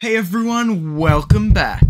Hey everyone, welcome back.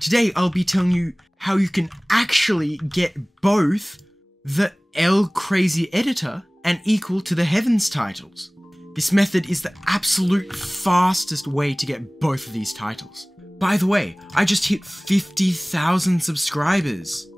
Today I'll be telling you how you can actually get both the El Krazy Editor and equal to the Heavens titles. This method is the absolute fastest way to get both of these titles. By the way, I just hit 50,000 subscribers.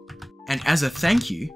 And as a thank you,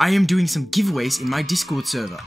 I am doing some giveaways in my Discord server.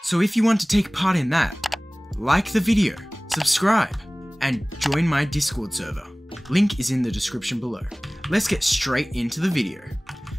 So if you want to take part in that, like the video, subscribe, and join my Discord server. Link is in the description below. Let's get straight into the video.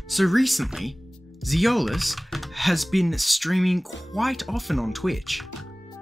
So recently, Zioles has been streaming quite often on Twitch.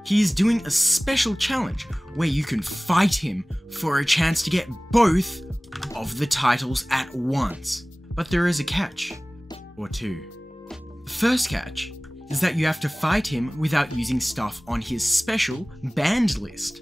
He is doing a special challenge where you can fight him for a chance to get both of the titles at once. But there is a catch, or two. The first catch is that you have to fight him without using stuff on his special banned list,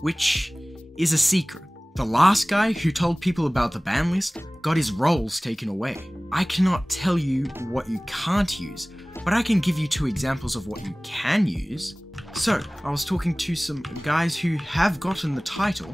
which is a secret. The last guy who told people about the ban list got his roles taken away. I cannot tell you what you can't use, but I can give you two examples of what you can use. So, I was talking to some guys who have gotten the title,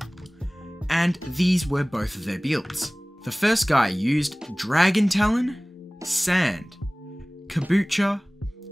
and these were both of their builds. The first guy used Dragon Talon, Sand, Kabucha,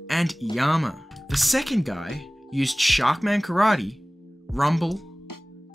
and Yama. The second guy used Sharkman Karate, Rumble,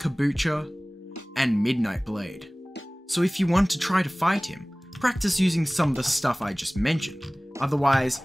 Kabucha, and Midnight Blade. So if you want to try to fight him, practice using some of the stuff I just mentioned. Otherwise,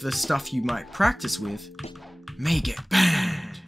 the stuff you might practice with may get banned.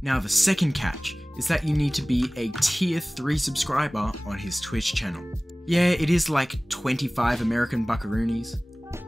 Now the second catch is that you need to be a tier 3 subscriber on his Twitch channel. Yeah, it is like 25 American buckaroonies.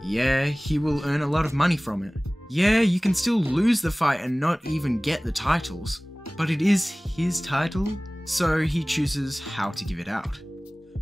Yeah, he will earn a lot of money from it. Yeah, you can still lose the fight and not even get the titles, but it is his title, so he chooses how to give it out.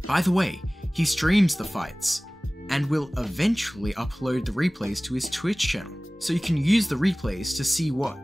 By the way, he streams the fights, and will eventually upload the replays to his Twitch channel, so you can use the replays to see what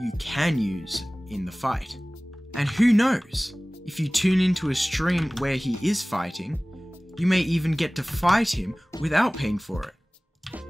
you can use in the fight. And who knows, if you tune into a stream where he is fighting, you may even get to fight him without paying for it.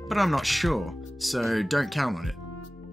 But I'm not sure, so don't count on it.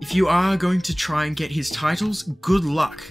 If you are going to try and get his titles, good luck.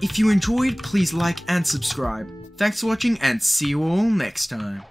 If you enjoyed, please like and subscribe. Thanks for watching and see you all next time.